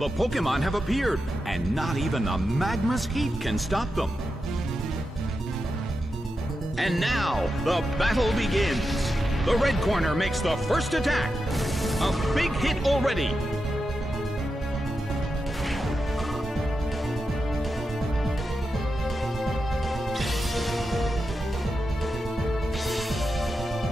The Pokemon have appeared, and not even the magma's heat can stop them. And now, the battle begins. The red corner makes the first attack. A big hit already.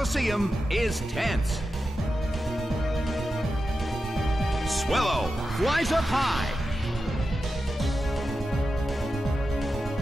Colosseum is tense. Swellow flies up high.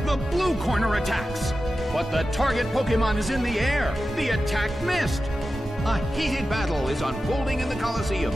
The blue corner attacks, but the target Pokemon is in the air. The attack missed. A heated battle is unfolding in the Coliseum.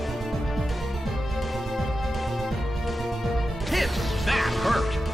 Hit! That hurt!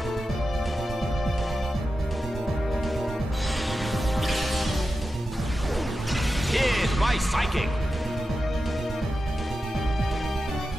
By Psychic!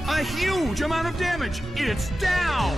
A huge amount of damage! It's down!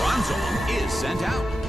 Bronzong is sent out.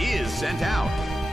Is sent out.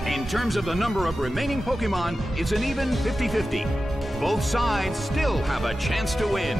In terms of the number of remaining Pokemon, it's an even 50-50. Both sides still have a chance to win.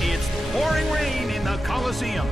It's pouring rain in the Colosseum.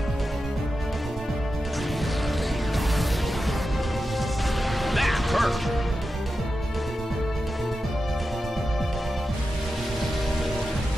That hurt.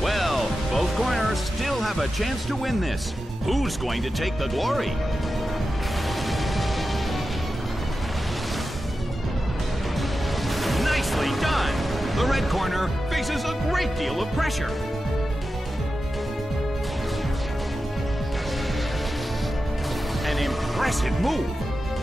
Well, both corners still have a chance to win this. Who's going to take the glory? Red corner faces a great deal of pressure. An impressive move,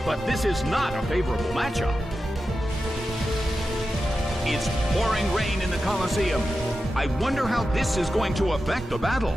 but this is not a favorable matchup. It's pouring rain in the Colosseum. I wonder how this is going to affect the battle.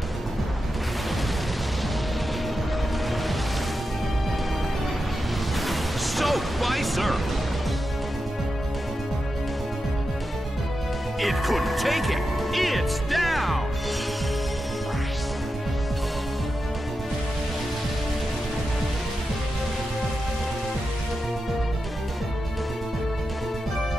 Soaked by surf. It couldn't take it. It's down.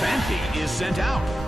Phanpy is sent out.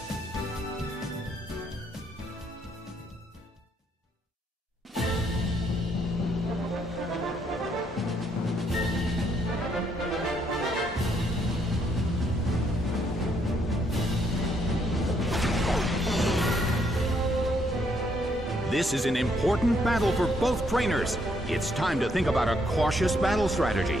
This is an important battle for both trainers. It's time to think about a cautious battle strategy.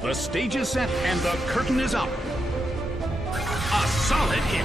The stage is set and the curtain is up. A solid hit.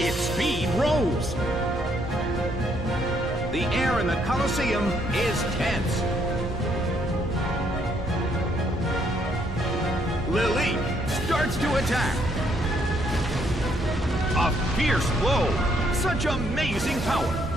Its speed rose. The air in the Colosseum is tense. To attack. A fierce blow. Such amazing power.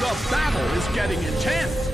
The battle is getting intense.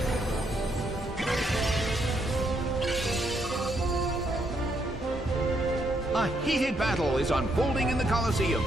A heated battle is unfolding in the Colosseum.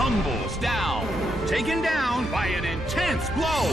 Tumbles down, taken down by an intense blow.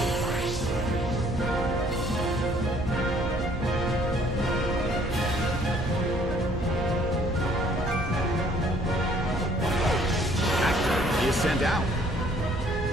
Actor is sent out.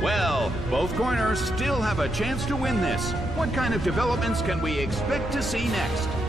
Well, both corners still have a chance to win this. What kind of developments can we expect to see next?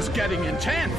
Is getting intense.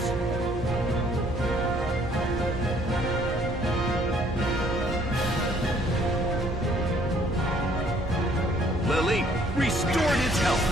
Lileep restored its health.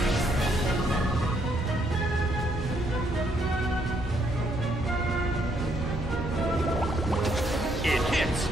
It hits.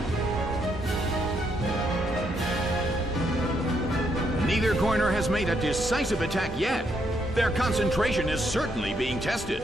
Neither corner has made a decisive attack yet. Their concentration is certainly being tested.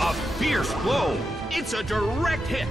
A fierce blow. It's a direct hit.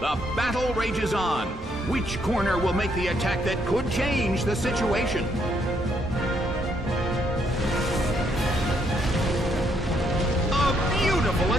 The battle rages on. Which corner will make the attack that could change the situation?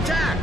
Attack.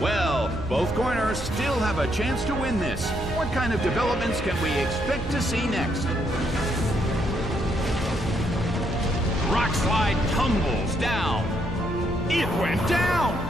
Well, both corners still have a chance to win this. What kind of developments can we expect to see next? Rock slide tumbles down. It went down!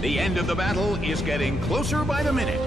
The end of the battle is getting closer by the minute.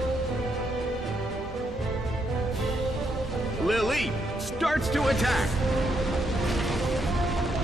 Lileep starts to attack.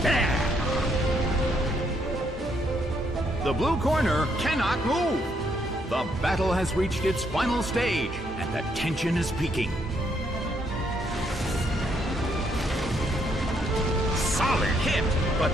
Bam! The blue corner cannot move. The battle has reached its final stage, and the tension is peaking.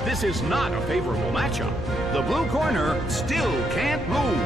This is not a favorable matchup. The blue corner still can't move.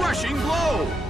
Rushing blow!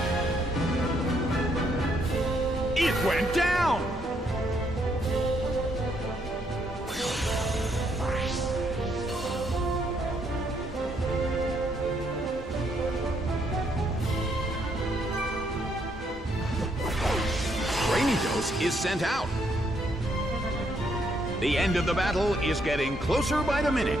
The end of the battle is getting closer by the minute.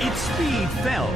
Its speed fell.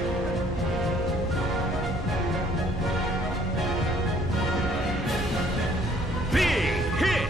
Big hit!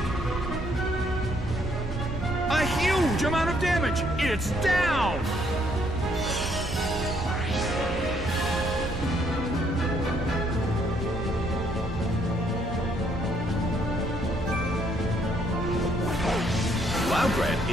A huge amount of damage! It's down!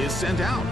Is sent out.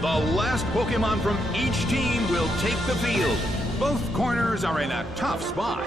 The last Pokemon from each team will take the field. Both corners are in a tough spot.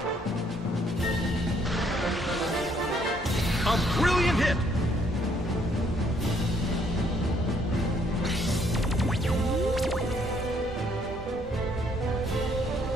A brilliant hit!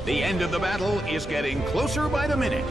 The end of the battle is getting closer by the minute.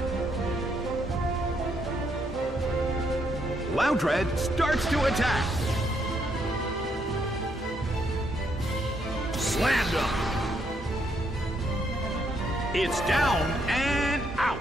Loudred starts to attack. It's down and out.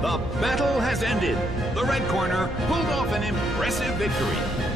The battle has ended. The red corner pulled off an impressive victory.